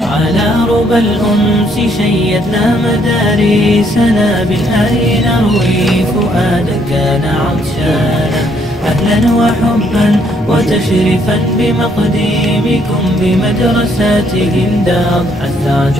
على ربى الأمس شيدنا مدارسنا بالآي نروي فؤادا كان عطشانا أهلا وحبا وتشرفا بمقديمكم بمدرساتهم داض حثعت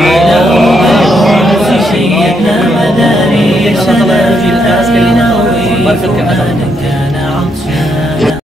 على ربى الأمس شيدنا مدارسنا بالآي نروي فؤادا كان